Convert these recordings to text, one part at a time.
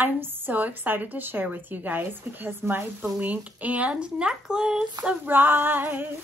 I'm so excited to share with you guys because my blink and necklace arrived.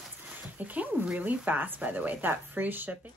It came really fast, by the way, that free shipping.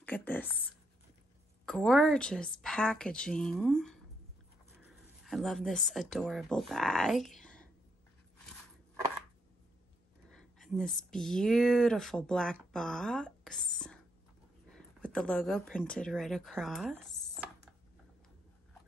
Look at this gorgeous packaging. I love this adorable bag. And this beautiful black box with the logo printed right across.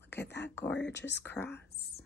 Look at that gorgeous cross.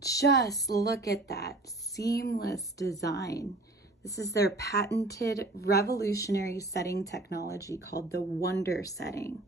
Just look at that seamless design. This is their patented revolutionary setting technology called the Wonder Setting.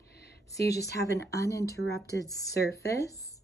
So you just have an uninterrupted surface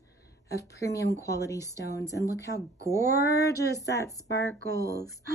of premium quality stones. And look how gorgeous that sparkles.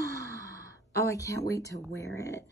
Oh, I can't wait to wear it.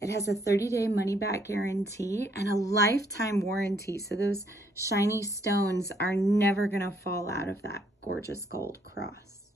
It has a 30-day money-back guarantee and a lifetime warranty. So those shiny stones are never going to fall out of that gorgeous gold cross.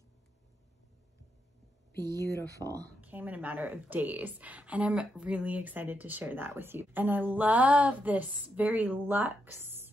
Beautiful. Came in a matter of days and I'm really excited to share that with you. And I love this very luxe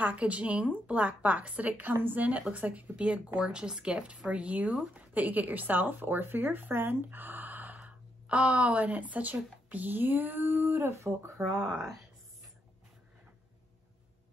packaging black box that it comes in. It looks like it could be a gorgeous gift for you that you get yourself or for your friend. Oh, and it's such a beautiful cross.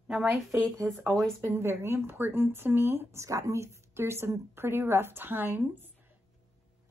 Now, my faith has always been very important to me. It's gotten me through some pretty rough times.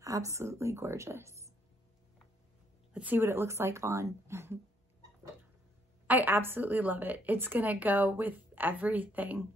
Absolutely gorgeous. Let's see what it looks like on. I absolutely love it. It's gonna go with everything.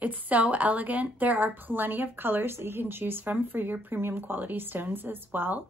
It's so elegant. There are plenty of colors that you can choose from for your premium quality stones as well.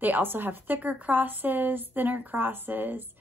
They also have thicker crosses, thinner crosses.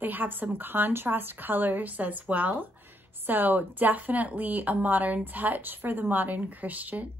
They have some contrast colors as well. So definitely a modern touch for the modern Christian.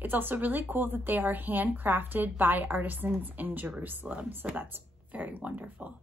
It's also really cool that they are handcrafted by artisans in Jerusalem. So that's very wonderful.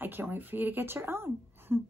I can't wait for you to get your own.